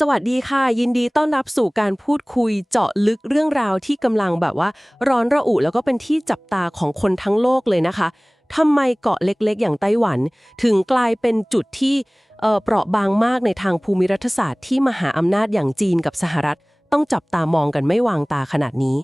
สวัสดีค่ะ ยินดีต้อนรับสู่การพูดคุยเจาะลึกเรื่องราวที่กำลังแบบว่า ร้อนระอุแล้วก็เป็นที่จับตาของคนทั้งโลกเลยนะคะทำไมเกาะเล็กๆ อย่างไต้หวัน ถึงกลายเป็นจุดที่เอ่อเปราะบางมากในทางภูมิรัฐศาสตร์ที่มหาอำนาจอย่างจีนกับสหรัฐ ต้องจับตามองกันไม่วางตาขนาดนี้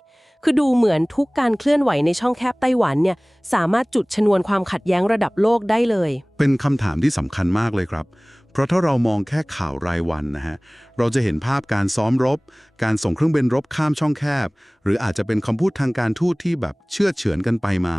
คือดูเหมือนทุกการเคลื่อนไหวในช่องแคบไต้หวันเนี่ยสามารถจุดชนวนความขัดแย้งระดับโลกได้เลย เป็นคำถามที่สำคัญมากเลยครับ เพราะถ้าเรามองแค่ข่าวรายวันนะฮะ เราจะเห็นภาพการซ้อมรบ การส่งเครื่องบินรบข้ามช่องแคบ หรืออาจจะเป็นคำพูดทางการทูตที่แบบเชื่อเฉือนกันไปมา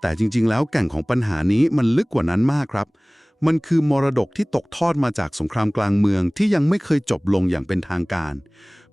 แต่จริง ๆ แล้วแก่งของปัญหานี้มันลึกกว่านั้นมากครับ มันคือมรดกที่ตกทอดมาจากสงครามกลางเมืองที่ยังไม่เคยจบลงอย่างเป็นทางการ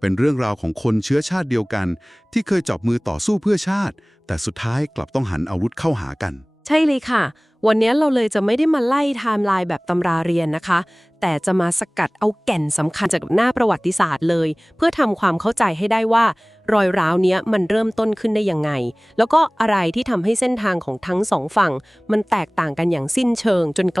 เป็นเรื่องราวของคนเชื้อชาติเดียวกัน ที่เคยจับมือต่อสู้เพื่อชาติ แต่สุดท้ายกลับต้องหันอาวุธเข้าหากัน ใช่เลยค่ะ วันนี้เราเลยจะไม่ได้มาไล่ไทม์ไลน์แบบตำราเรียนนะคะ แต่จะมาสกัดเอาแก่นสำคัญจากหน้าประวัติศาสตร์เลย เพื่อทำความเข้าใจให้ได้ว่า รอยร้าวเนี้ยมันเริ่มต้นขึ้นได้ยังไง แล้วก็อะไรที่ทำให้เส้นทางของทั้งสองฝั่ง มันแตกต่างกันอย่างสิ้นเชิง จนก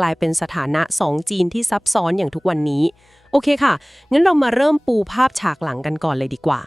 ลายเป็นสถานะสองจีนที่ซับซ้อนอย่างทุกวันนี้ โอเคค่ะ งั้นเรามาเริ่มปูภาพฉากหลังกันก่อนเลยดีกว่า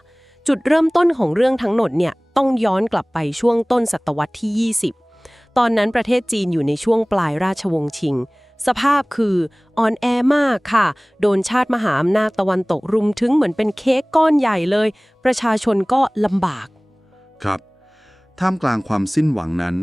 จุดเริ่มต้นของเรื่องทั้งหมดเนี่ยต้องย้อนกลับไปช่วงต้นศตวรรษที่ 20 ตอนนั้นประเทศจีนอยู่ในช่วงปลายราชวงศ์ชิง สภาพคืออ่อนแอมากค่ะ โดนชาติมหาอำนาจตะวันตกรุมถึงเหมือนเป็นเค้กก้อนใหญ่เลย ประชาชนก็ลำบาก ครับ ท่ามกลางความสิ้นหวังนั้น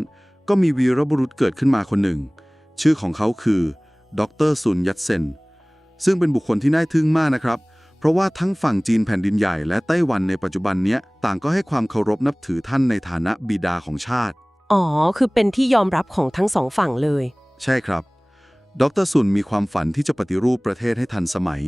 ก็มีวีรบุรุษเกิดขึ้นมาคนหนึ่ง ชื่อของเขาคือดรซุนยัตเซนซึ่งเป็นบุคคลที่น่าทึ่งมากนะครับ เพราะว่าทั้งฝั่งจีนแผ่นดินใหญ่และไต้หวันในปัจจุบันเนี้ยต่างก็ให้ความเคารพนับถือท่านในฐานะบิดาของชาติ อ๋อ คือเป็นที่ยอมรับของทั้งสองฝั่งเลย ใช่ครับ ดรซุนมีความฝันที่จะปฏิรูปประเทศให้ทันสมัย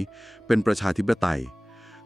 เป็นประชาธิปไตย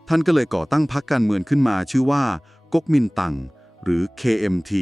ท่านก็เลยก่อตั้งพรรคการเมืองขึ้นมาชื่อว่าก๊กมินตั๋งหรือ KMT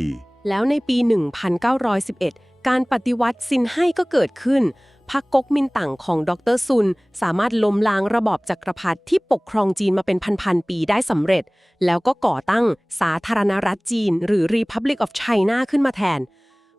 แล้วในปี 1911 การปฏิวัติซินให้ก็เกิดขึ้น พรรคก๊กมินตั๋งของดรซุน สามารถล้มล้างระบอบจักรพรรดิที่ปกครองจีนมาเป็นพันๆปีได้สำเร็จ แล้วก็ก่อตั้งสาธารณรัฐจีน หรือ Republic of China ขึ้นมาแทน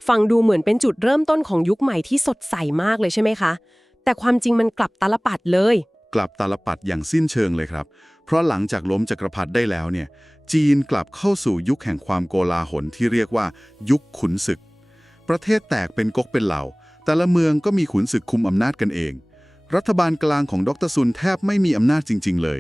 ฟังดูเหมือนเป็นจุดเริ่มต้นของยุคใหม่ที่สดใสมากเลยใช่ไหมคะ แต่ความจริงมันกลับตาลปัดเลย กลับตาลปัดอย่างสิ้นเชิงเลยครับ เพราะหลังจากล้มจักรพรรดิได้แล้วเนี่ย จีนกลับเข้าสู่ยุคแห่งความโกลาหลที่เรียกว่า ยุคขุนศึก ประเทศแตกเป็นก๊กเป็นเหล่า แต่ละเมืองก็มีขุนศึกคุมอำนาจกันเอง รัฐบาลกลางของดรซุนแทบไม่มีอำนาจจริง ๆ เลย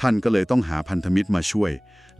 ท่านก็เลยต้องหาพันธมิตรมาช่วย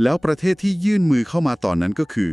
แล้วประเทศที่ยื่นมือเข้ามาตอนนั้นก็คือ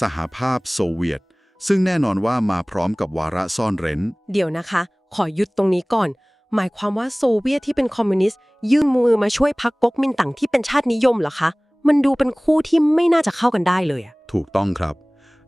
สหภาพโซเวียต ซึ่งแน่นอนว่ามาพร้อมกับวาระซ่อนเร้น เดี๋ยวนะคะ ขอหยุดตรงนี้ก่อน หมายความว่าโซเวียตที่เป็นคอมมิวนิสต์ยื่นมือมาช่วยพรรคก๊กมินตั๋งที่เป็นชาตินิยมเหรอคะ มันดูเป็นคู่ที่ไม่น่าจะเข้ากันได้เลยอะถูกต้องครับ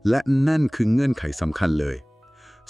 และนั่นคือเงื่อนไขสำคัญเลย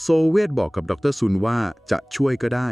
โซเวียตบอกกับดรซุนว่าจะช่วยก็ได้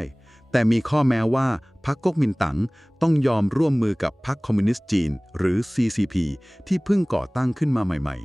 แต่มีข้อแม้ว่าพรรคก๊กมินตั๋งต้องยอมร่วมมือกับพรรคคอมมิวนิสต์จีน หรือ CCP ที่เพิ่งก่อตั้งขึ้นมาใหม่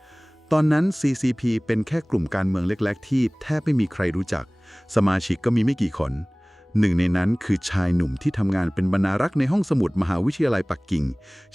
ๆ ตอนนั้น CCP เป็นแค่กลุ่มการเมืองเล็ก ๆ ที่แทบไม่มีใครรู้จัก สมาชิกก็มีไม่กี่คนหนึ่งในนั้นคือชายหนุ่มที่ทำงานเป็นบรรณารักษ์ในห้องสมุดมหาวิทยาลัยปักกิ่ง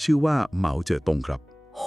ชื่อว่าเหมาเจ๋อตงครับ โห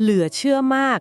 เหลือเชื่อมาก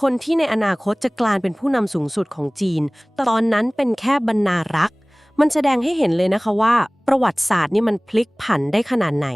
คนที่ในอนาคตจะกลายเป็นผู้นำสูงสุดของจีน ตอนนั้นเป็นแค่บรรณารักษ์ มันแสดงให้เห็นเลยนะคะว่า ประวัติศาสตร์นี่มันพลิกผันได้ขนาดไหน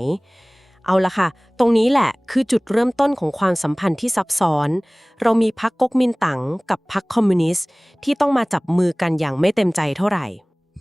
เอาละค่ะ ตรงนี้แหละคือจุดเริ่มต้นของความสัมพันธ์ที่ซับซ้อน เรามีพรรคก๊กมินตั๋งกับพรรคคอมมิวนิสต์ที่ต้องมาจับมือกันอย่างไม่เต็มใจเท่าไหร่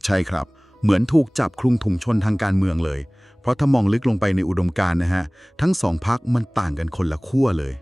ใช่ครับ เหมือนถูกจับคลุมถุงชนทางการเมืองเลย เพราะถ้ามองลึกลงไปในอุดมการณ์นะฮะ ทั้งสองพักมันต่างกันคนละขั้วเลย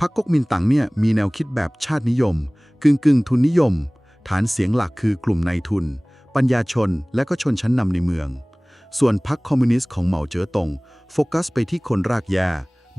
พักก๊กมินตั๋งเนี่ยมีแนวคิดแบบชาตินิยม กึ่งกึ่งทุนนิยม ฐานเสียงหลักคือกลุ่มนายทุน ปัญญาชนและก็ชนชั้นนำในเมือง ส่วนพรรคคอมมิวนิสต์ของเหมาเจ๋อตง โฟกัสไปที่คนรากหญ้า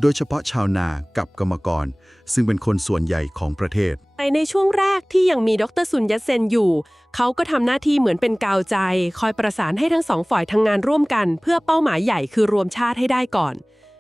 โดยเฉพาะชาวนากับกรรมกร ซึ่งเป็นคนส่วนใหญ่ของประเทศ ในช่วงแรกที่ยังมีดรซุนยัตเซนอยู่ เขาก็ทำหน้าที่เหมือนเป็นกาวใจ คอยประสานให้ทั้งสองฝ่ายทำงานร่วมกัน เพื่อเป้าหมายใหญ่คือรวมชาติให้ได้ก่อน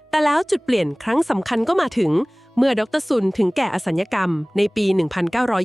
แต่แล้วจุดเปลี่ยนครั้งสำคัญก็มาถึง เมื่อดรซุนถึงแก่อสัญญกรรมในปี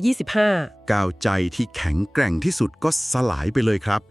1925กาวใจที่แข็งแกร่งที่สุดก็สลายไปเลยครับ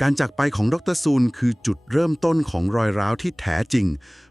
การจากไปของดรซูนคือจุดเริ่มต้นของรอยร้าวที่แท้จริง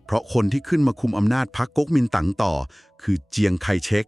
เพราะคนที่ขึ้นมาคุมอำนาจพรรคก๊กมินตั๋งต่อ คือเจียงไคเชก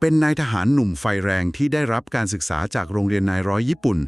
เป็นนายทหารหนุ่มไฟแรงที่ได้รับการศึกษาจากโรงเรียนนายร้อยญี่ปุ่น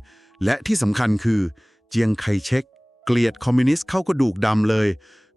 และที่สำคัญคือเจียงไคเชกเกลียดคอมมิวนิสต์เข้ากระดูกดำเลย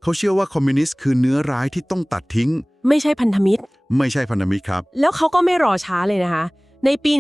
เขาเชื่อว่าคอมมิวนิสต์คือเนื้อร้ายที่ต้องตัดทิ้ง ไม่ใช่พันธมิตร ไม่ใช่พันธมิตรครับ แล้วเขาก็ไม่รอช้าเลยนะคะ ในปี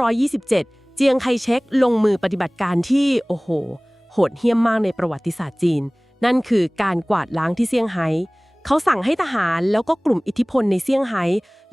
1927 เจียงไคเชกลงมือปฏิบัติการที่ โอ้โห โหดเหี้ยมมากในประวัติศาสตร์จีน นั่นคือการกวาดล้างที่เซี่ยงไฮ้เขาสั่งให้ทหารแล้วก็กลุ่มอิทธิพลในเซี่ยงไฮ้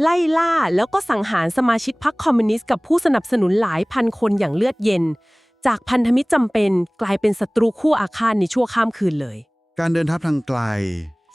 ไล่ล่าแล้วก็สังหารสมาชิกพรรคคอมมิวนิสต์กับผู้สนับสนุนหลายพันคนอย่างเลือดเย็น จากพันธมิตรจำเป็นกลายเป็นศัตรูคู่อาฆาตในชั่วข้ามคืนเลย การเดินทัพทางไกล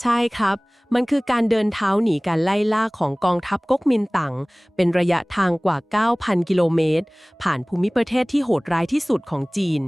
ใช่ครับ มันคือการเดินเท้าหนีการไล่ล่าของกองทัพก๊กมินตั๋งเป็นระยะทางกว่า 9,000 กิโลเมตร ผ่านภูมิประเทศที่โหดร้ายที่สุดของจีน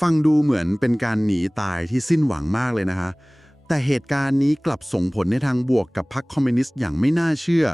ฟังดูเหมือนเป็นการหนีตายที่สิ้นหวังมากเลยนะคะแต่เหตุการณ์นี้กลับส่งผลในทางบวกกับพรรคคอมมิวนิสต์อย่างไม่น่าเชื่อ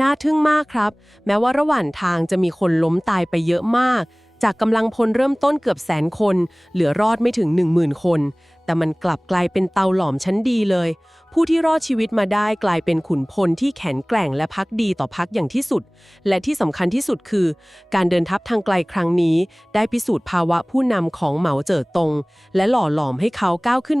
น่าทึ่งมากครับ แม้ว่าระหว่างทางจะมีคนล้มตายไปเยอะมาก จากกำลังพลเริ่มต้นเกือบแสนคน เหลือรอดไม่ถึง 10,000 คน แต่มันกลับกลายเป็นเตาหลอมชั้นดีเลย ผู้ที่รอดชีวิตมาได้กลายเป็นขุนพลที่แข็งแกร่งและพักดีต่อพักอย่างที่สุด และที่สำคัญที่สุดคือ การเดินทัพทางไกลครั้งนี้ ได้พิสูจน์ภาวะผู้นำของเหมาเจ๋อตง และหล่อหลอมให้เขาก้าวขึ้น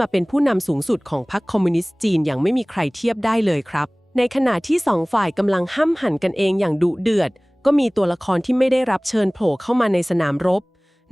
มาเป็นผู้นำสูงสุดของพรรคคอมมิวนิสต์จีนอย่างไม่มีใครเทียบได้เลยครับ ในขณะที่สองฝ่ายกำลังห้ำหั่นกันเองอย่างดุเดือดก็มีตัวละครที่ไม่ได้รับเชิญโผล่เข้ามาในสนามรบ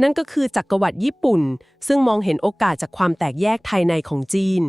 นั่นก็คือจักรวรรดิญี่ปุ่น ซึ่งมองเห็นโอกาสจากความแตกแยกภายในของจีน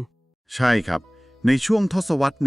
ใช่ครับ ในช่วงทศวรรษ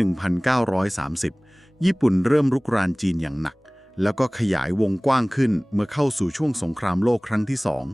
1930 ญี่ปุ่นเริ่มรุกรานจีนอย่างหนัก แล้วก็ขยายวงกว้างขึ้นเมื่อเข้าสู่ช่วงสงครามโลกครั้งที่สอง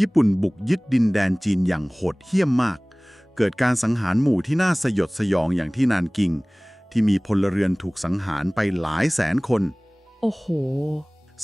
ญี่ปุ่นบุกยึดดินแดนจีนอย่างโหดเหี้ยมมาก เกิดการสังหารหมู่ที่น่าสยดสยองอย่างที่นานกิง ที่มีพลเรือนถูกสังหารไปหลายแสนคน โอ้โห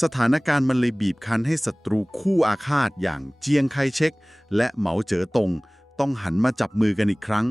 สถานการณ์มันเลยบีบคั้นให้ศัตรูคู่อาฆาตอย่างเจียงไคเชกและเหมาเจ๋อตง ต้องหันมาจับมือกันอีกครั้ง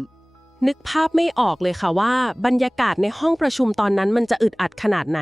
นึกภาพไม่ออกเลยค่ะว่า บรรยากาศในห้องประชุมตอนนั้นมันจะอึดอัดขนาดไหน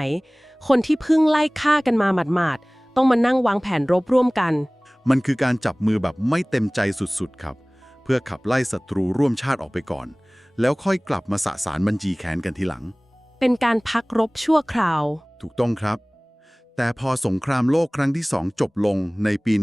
คนที่เพิ่งไล่ฆ่ากันมาหมาดๆต้องมานั่งวางแผนรบร่วมกัน มันคือการจับมือแบบไม่เต็มใจสุดๆครับ เพื่อขับไล่ศัตรูร่วมชาติออกไปก่อน แล้วค่อยกลับมาสะสารบัญจีแค้นกันทีหลัง เป็นการพักรบชั่วคราว ถูกต้องครับ แต่พอสงครามโลกครั้งที่สองจบลงในปี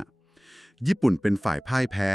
1945 ญี่ปุ่นเป็นฝ่ายพ่ายแพ้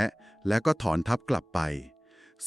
และก็ถอนทัพกลับไป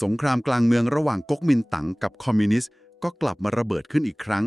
สงครามกลางเมืองระหว่างก๊กมินตั๋งกับคอมมิวนิสต์ก็กลับมาระเบิดขึ้นอีกครั้ง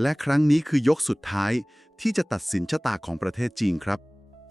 และครั้งนี้คือยกสุดท้ายที่จะตัดสินชะตาของประเทศจีนครับ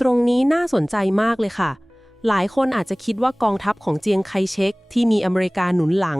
ตรงนี้น่าสนใจมากเลยค่ะ หลายคนอาจจะคิดว่ากองทัพของเจียงไคเชกที่มีอเมริกาหนุนหลัง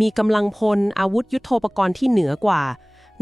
มีกำลังพลอาวุธยุโทโธปกรณ์ที่เหนือกว่า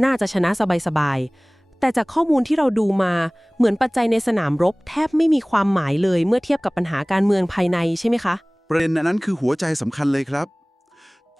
น่าจะชนะสบายๆ แต่จากข้อมูลที่เราดูมาเหมือนปัจจัยในสนามรบ แทบไม่มีความหมายเลยเมื่อเทียบกับปัญหาการเมืองภายในใช่ไหมคะ ประเด็นนนั้นคือหัวใจสำคัญเลยครับ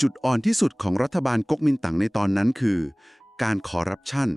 จุดอ่อนที่สุดของรัฐบาลก๊กมินตั๋งในตอนนั้นคือ การคอร์รัปชัน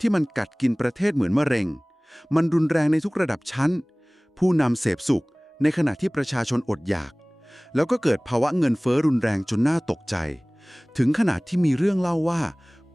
ที่มันกัดกินประเทศเหมือนมะเร็ง มันรุนแรงในทุกระดับชั้น ผู้นำเสพสุข ในขณะที่ประชาชนอดอยาก แล้วก็เกิดภาวะเงินเฟ้อรุนแรงจนน่าตกใจ ถึงขนาดที่มีเรื่องเล่าว่า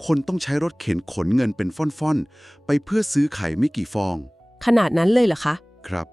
คนต้องใช้รถเข็นขนเงินเป็นฟ่อนๆ ไปเพื่อซื้อไข่ไม่กี่ฟอง ขนาดนั้นเลยเหรอคะ ครับ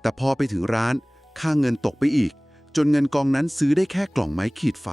แต่พอไปถึงร้าน ค่าเงินตกไปอีก จนเงินกองนั้นซื้อได้แค่กล่องไม้ขีดไฟ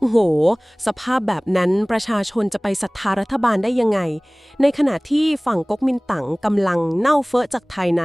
โอ้โห สภาพแบบนั้นประชาชนจะไปศรัทธารัฐบาลได้ยังไง ในขณะที่ฝั่งก๊กมินตั๋งกำลังเน่าเฟอะจากภายใน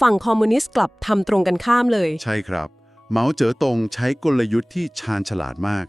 ฝั่งคอมมิวนิสต์กลับทำตรงกันข้ามเลย ใช่ครับ เหมาเจ๋อตงใช้กลยุทธ์ที่ชาญฉลาดมาก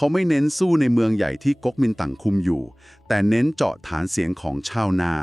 เขาไม่เน้นสู้ในเมืองใหญ่ที่ก๊กมินตั๋งคุมอยู่ แต่เน้นเจาะฐานเสียงของชาวนา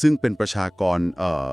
ซึ่งเป็นประชากรเอ่อ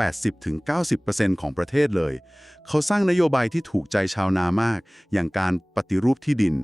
80-90%ของประเทศเลย เขาสร้างนโยบายที่ถูกใจชาวนามาก อย่างการปฏิรูปที่ดิน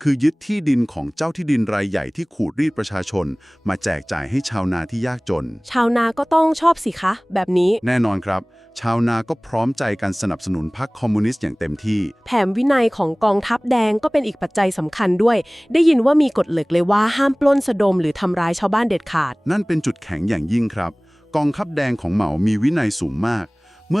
คือยึดที่ดินของเจ้าที่ดินรายใหญ่ที่ขูดรีดประชาชน มาแจกจ่ายให้ชาวนาที่ยากจน ชาวนาก็ต้องชอบสิคะ แบบนี้ แน่นอนครับ ชาวนาก็พร้อมใจกันสนับสนุนพรรคคอมมิวนิสต์อย่างเต็มที่แถมวินัยของกองทัพแดงก็เป็นอีกปัจจัยสำคัญด้วย ได้ยินว่ามีกฎเหล็กเลยว่าห้ามปล้นสะดมหรือทำร้ายชาวบ้านเด็ดขาด นั่นเป็นจุดแข็งอย่างยิ่งครับ กองทัพแดงของเหมามีวินัยสูงมาก เมื่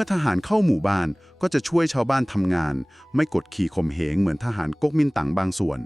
อทหารเข้าหมู่บ้านก็จะช่วยชาวบ้านทำงาน ไม่กดขี่ข่มเหงเหมือนทหารก๊กมินตั๋งบางส่วน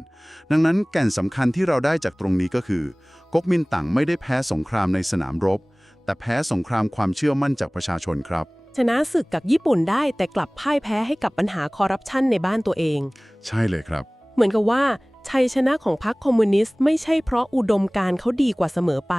ดังนั้นแก่นสำคัญที่เราได้จากตรงนี้ก็คือก๊กมินตั๋งไม่ได้แพ้สงครามในสนามรบ แต่แพ้สงครามความเชื่อมั่นจากประชาชนครับ ชนะศึกกับญี่ปุ่นได้แต่กลับพ่ายแพ้ให้กับปัญหาคอร์รัปชันในบ้านตัวเอง ใช่เลยครับ เหมือนกับว่า ชัยชนะของพรรคคอมมิวนิสต์ไม่ใช่เพราะอุดมการณ์เขาดีกว่าเสมอไป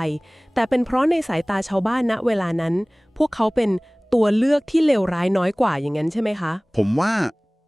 แต่เป็นเพราะในสายตาชาวบ้านณเวลานั้น พวกเขาเป็นตัวเลือกที่เลวร้ายน้อยกว่าอย่างนั้นใช่ไหมคะ ผมว่า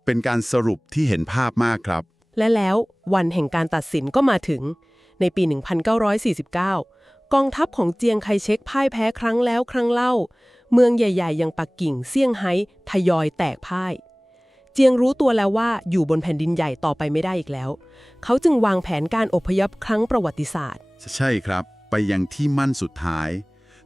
เป็นการสรุปที่เห็นภาพมากครับ และแล้ววันแห่งการตัดสินก็มาถึง ในปี 1949 กองทัพของเจียงไคเชกพ่ายแพ้ครั้งแล้วครั้งเล่า เมืองใหญ่ ๆ อย่างปักกิ่งเซี่ยงไฮ้ทยอยแตกพ่าย เจียงรู้ตัวแล้วว่าอยู่บนแผ่นดินใหญ่ต่อไปไม่ได้อีกแล้ว เขาจึงวางแผนการอพยพครั้งประวัติศาสตร์ ใช่ครับ ไปยังที่มั่นสุดท้าย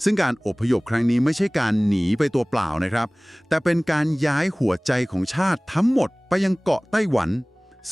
ซึ่งการอพยพครั้งนี้ไม่ใช่การหนีไปตัวเปล่านะครับ แต่เป็นการย้ายหัวใจของชาติทั้งหมดไปยังเกาะไต้หวัน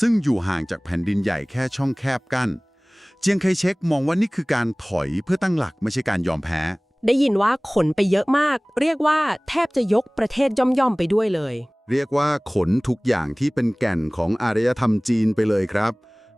ซึ่งอยู่ห่างจากแผ่นดินใหญ่แค่ช่องแคบกั้น เจียงไคเชกมองว่านี่คือการถอยเพื่อตั้งหลักไม่ใช่การยอมแพ้ได้ยินว่าขนไปเยอะมาก เรียกว่าแทบจะยกประเทศย่อมๆไปด้วยเลย เรียกว่าขนทุกอย่างที่เป็นแก่นของอารยธรรมจีนไปเลยครับ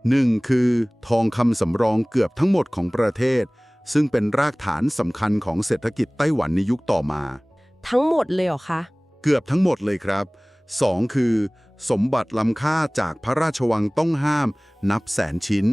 หนึ่งคือทองคำสำรองเกือบทั้งหมดของประเทศ ซึ่งเป็นรากฐานสำคัญของเศรษฐกิจไต้หวันในยุคต่อมา ทั้งหมดเลยเหรอคะ เกือบทั้งหมดเลยครับ 2. คือ สมบัติล้ำค่าจากพระราชวังต้องห้าม นับแสนชิ้น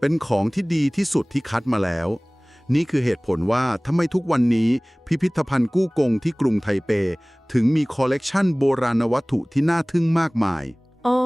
เป็นของที่ดีที่สุดที่คัดมาแล้ว นี่คือเหตุผลว่าทำไมทุกวันนี้พิพิธภัณฑ์กู้กงที่กรุงไทเป ถึงมีคอลเลกชันโบราณวัตถุที่น่าทึ่งมากมาย อ๋อ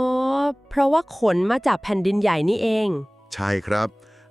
เพราะว่าขนมาจากแผ่นดินใหญ่นี่เอง ใช่ครับ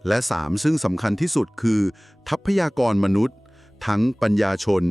และ 3 ซึ่งสำคัญที่สุดคือ ทรัพยากรมนุษย์ ทั้งปัญญาชน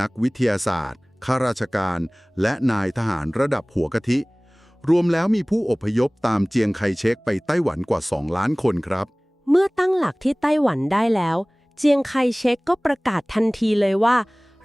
นักวิทยาศาสตร์ข้าราชการ และนายทหารระดับหัวกะทิ รวมแล้วมีผู้อพยพตามเจียงไคเชกไปไต้หวันกว่า 2 ล้านคนครับ เมื่อตั้งหลักที่ไต้หวันได้แล้ว เจียงไคเชกก็ประกาศทันทีเลยว่า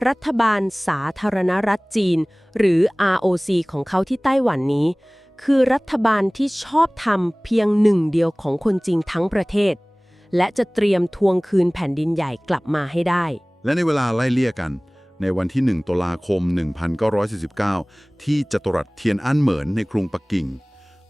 รัฐบาลสาธารณรัฐจีน หรือ ROC ของเขาที่ไต้หวันนี้ คือรัฐบาลที่ชอบทำเพียงหนึ่งเดียวของคนจีนทั้งประเทศ และจะเตรียมทวงคืนแผ่นดินใหญ่กลับมาให้ได้ และในเวลาไล่เลี่ยกัน ในวันที่ 1ตุลาคม 1949 ที่จตุรัสเทียนอั้นเหมินในกรุงปักกิ่ง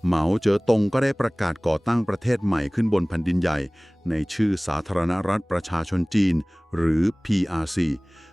เหมาเจ๋อตงก็ได้ประกาศก่อตั้งประเทศใหม่ขึ้นบนแผ่นดินใหญ่ ในชื่อสาธารณรัฐประชาชนจีน หรือ PRC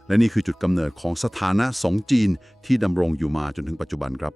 และนี่คือจุดกำเนิดของสถานะสองจีนที่ดำรงอยู่มาจนถึงปัจจุบันครับ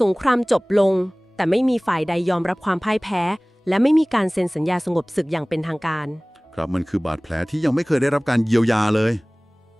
สงครามจบลง แต่ไม่มีฝ่ายใดยอมรับความพ่ายแพ้ และไม่มีการเซ็นสัญญาสงบศึกอย่างเป็นทางการ ครับมันคือบาดแผลที่ยังไม่เคยได้รับการเยียวยาเลย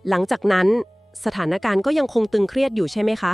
หลังจากนั้น สถานการณ์ก็ยังคงตึงเครียดอยู่ใช่ไหมคะ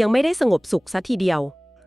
ยังไม่ได้สงบสุขซะทีเดียว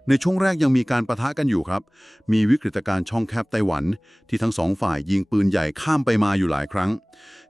ในช่วงแรกยังมีการประทะกันอยู่ครับ มีวิกฤตการณ์ช่องแคบไต้หวัน ที่ทั้งสองฝ่ายยิงปืนใหญ่ข้ามไปมาอยู่หลายครั้ง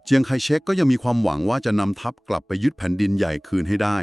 เจียงไคเชกก็ยังมีความหวังว่าจะนำทัพกลับไปยึดแผ่นดินใหญ่คืนให้ได้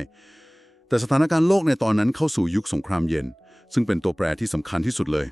แต่สถานการณ์โลกในตอนนั้นเข้าสู่ยุคสงครามเย็น ซึ่งเป็นตัวแปรที่สำคัญที่สุดเลย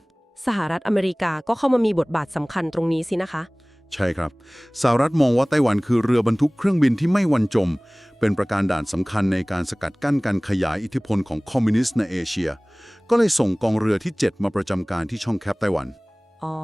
สหรัฐอเมริกาก็เข้ามามีบทบาทสำคัญตรงนี้สินะคะ ใช่ครับสหรัฐมองว่าไต้หวันคือเรือบรรทุกเครื่องบินที่ไม่วันจม เป็นประการด่านสำคัญในการสกัดกั้นการขยายอิทธิพลของคอมมิวนิสต์ในเอเชีย ก็เลยส่งกองเรือที่ 7 มาประจำการที่ช่องแคบไต้หวัน อ๋อ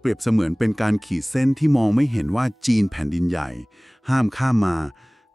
เปรียบเสมือนเป็นการขีดเส้นที่มองไม่เห็นว่าจีนแผ่นดินใหญ่ ห้ามข้ามมา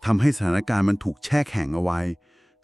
ทำให้สถานการณ์มันถูกแช่แข็งเอาไว้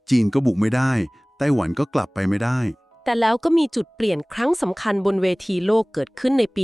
จีนก็บุกไม่ได้ ไต้หวันก็กลับไปไม่ได้ แต่แล้วก็มีจุดเปลี่ยนครั้งสำคัญบนเวทีโลกเกิดขึ้นในปี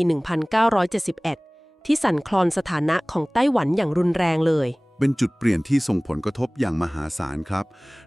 1971 ที่สั่นคลอนสถานะของไต้หวันอย่างรุนแรงเลย เป็นจุดเปลี่ยนที่ส่งผลกระทบอย่างมหาศาลครับ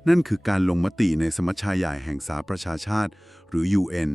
นั่นคือการลงมติในสมัชชาใหญ่แห่งสหประชาชาติ หรือ UN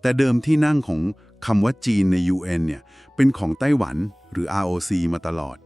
แต่เดิมที่นั่งของคำว่าจีนใน UN เนี่ยเป็นของไต้หวันหรือ ROC มาตลอด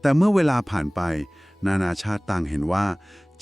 แต่เมื่อเวลาผ่านไป นานาชาติต่างเห็นว่า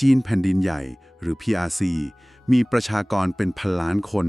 จีนแผ่นดินใหญ่หรือ PRC มีประชากรเป็นพันล้านคน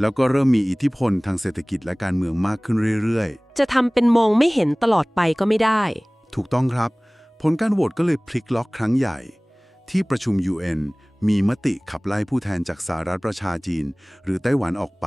แล้วก็เริ่มมีอิทธิพลทางเศรษฐกิจและการเมืองมากขึ้นเรื่อยๆจะทำเป็นมองไม่เห็นตลอดไปก็ไม่ได้ถูกต้องครับ ผลการโหวตก็เลยพลิกล็อกครั้งใหญ่ ที่ประชุม UN มีมติขับไล่ผู้แทนจากสหรัฐประชาจีน หรือไต้หวันออกไป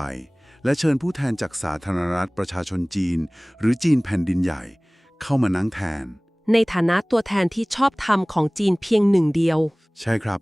และเชิญผู้แทนจากสาธารณรัฐประชาชนจีน หรือจีนแผ่นดินใหญ่ เข้ามานั่งแทน ในฐานะตัวแทนที่ชอบธรรมของจีนเพียงหนึ่งเดียว ใช่ครับ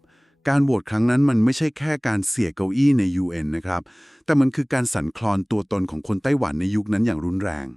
การโหวตครั้งนั้นมันไม่ใช่แค่การเสียเก้าอี้ใน UN นะครับ แต่มันคือการสั่นคลอนตัวตนของคนไต้หวันในยุคนั้นอย่างรุนแรง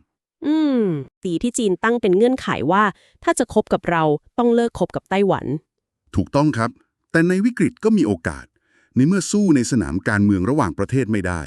อืมตีที่จีนตั้งเป็นเงื่อนไขว่า ถ้าจะคบกับเราต้องเลิกคบกับไต้หวัน ถูกต้องครับ แต่ในวิกฤตก็มีโอกาส ในเมื่อสู้ในสนามการเมืองระหว่างประเทศไม่ได้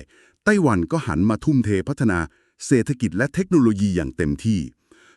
ไต้หวันก็หันมาทุ่มเทพัฒนาเศรษฐกิจและเทคโนโลยีอย่างเต็มที่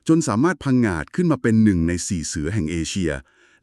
จนสามารถพังงาดขึ้นมาเป็นหนึ่งในสี่เสือแห่งเอเชีย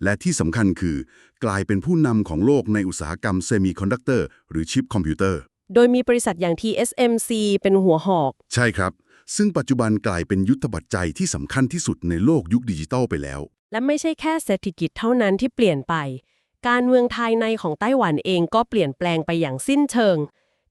และที่สำคัญคือ กลายเป็นผู้นำของโลกในอุตสาหกรรมเซมิคอนดักเตอร์หรือชิปคอมพิวเตอร์ โดยมีบริษัทอย่าง TSMC เป็นหัวหอก ใช่ครับ ซึ่งปัจจุบันกลายเป็นยุทธปัจจัยที่สำคัญที่สุดในโลกยุคดิจิทัลไปแล้ว และไม่ใช่แค่เศรษฐกิจเท่านั้นที่เปลี่ยนไป การเมืองภายในของไต้หวันเองก็เปลี่ยนแปลงไปอย่างสิ้นเชิง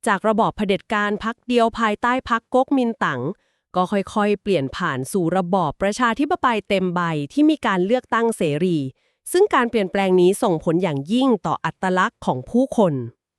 จากระบอบเผด็จการพักเดียวภายใต้พักก๊กมินตั๋งก็ค่อยๆ เปลี่ยนผ่านสู่ระบอบประชาธิปไตยเต็มใบที่มีการเลือกตั้งเสรี ซึ่งการเปลี่ยนแปลงนี้ส่งผลอย่างยิ่งต่ออัตลักษณ์ของผู้คน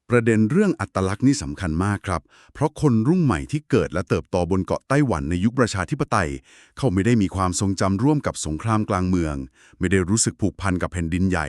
ประเด็นเรื่องอัตลักษณ์นี่สำคัญมากครับ เพราะคนรุ่นใหม่ที่เกิดและเติบโตบนเกาะไต้หวันในยุคประชาธิปไตย เขาไม่ได้มีความทรงจำร่วมกับสงครามกลางเมือง ไม่ได้รู้สึกผูกพันกับแผ่นดินใหญ่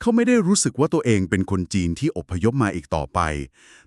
เขาไม่ได้รู้สึกว่าตัวเองเป็นคนจีนที่อพยพมาอีกต่อไป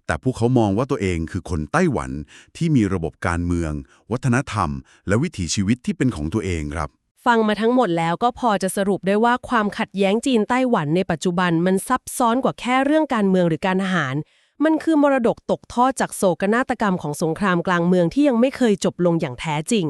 แต่พวกเขามองว่าตัวเองคือคนไต้หวันที่มีระบบการเมือง วัฒนธรรม และวิถีชีวิตที่เป็นของตัวเองครับ ฟังมาทั้งหมดแล้วก็พอจะสรุปได้ว่าความขัดแย้งจีนไต้หวันในปัจจุบันมันซับซ้อนกว่าแค่เรื่องการเมืองหรือการทหาร มันคือมรดกตกทอดจากโศกนาฏกรรมของสงครามกลางเมืองที่ยังไม่เคยจบลงอย่างแท้จริง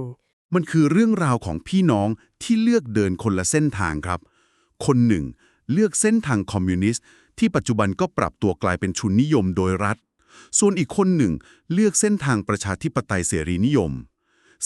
มันคือเรื่องราวของพี่น้องที่เลือกเดินคนละเส้นทางครับ คนหนึ่ง เลือกเส้นทางคอมมิวนิสต์ที่ปัจจุบันก็ปรับตัวกลายเป็นชุนนิยมโดยรัฐ ส่วนอีกคนหนึ่ง เลือกเส้นทางประชาธิปไตยเสรีนิยม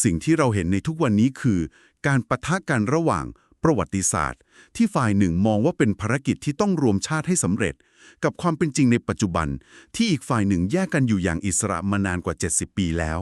สิ่งที่เราเห็นในทุกวันนี้คือ การปะทะกันระหว่างประวัติศาสตร์ ที่ฝ่ายหนึ่งมองว่าเป็นภารกิจที่ต้องรวมชาติให้สำเร็จ กับความเป็นจริงในปัจจุบัน ที่อีกฝ่ายหนึ่งแยกกันอยู่อย่างอิสระมานานกว่า 70 ปีแล้ว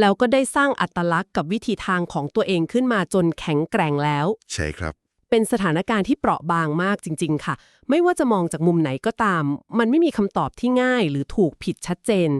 แล้วก็ได้สร้างอัตลักษณ์กับวิธีทางของตัวเองขึ้นมาจนแข็งแกร่งแล้ว ใช่ครับ เป็นสถานการณ์ที่เปราะบางมากจริง ๆ ค่ะ ไม่ว่าจะมองจากมุมไหนก็ตาม มันไม่มีคำตอบที่ง่ายหรือถูกผิดชัดเจน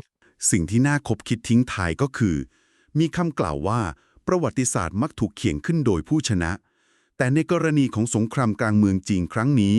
สิ่งที่น่าคบคิดทิ้งท้ายก็คือ มีคำกล่าวว่า ประวัติศาสตร์มักถูกเขียนขึ้นโดยผู้ชนะ แต่ในกรณีของสงครามกลางเมืองจีนครั้งนี้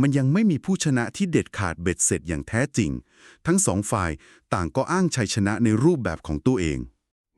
มันยังไม่มีผู้ชนะที่เด็ดขาดเบ็ดเสร็จอย่างแท้จริง ทั้งสองฝ่ายต่างก็อ้างชัยชนะในรูปแบบของตัวเอง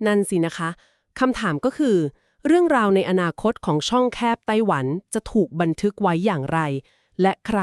นั่นสินะคะคำถามก็คือ เรื่องราวในอนาคตของช่องแคบไต้หวันจะถูกบันทึกไว้อย่างไร และใคร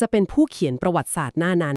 จะเป็นผู้เขียนประวัติศาสตร์หน้านั้น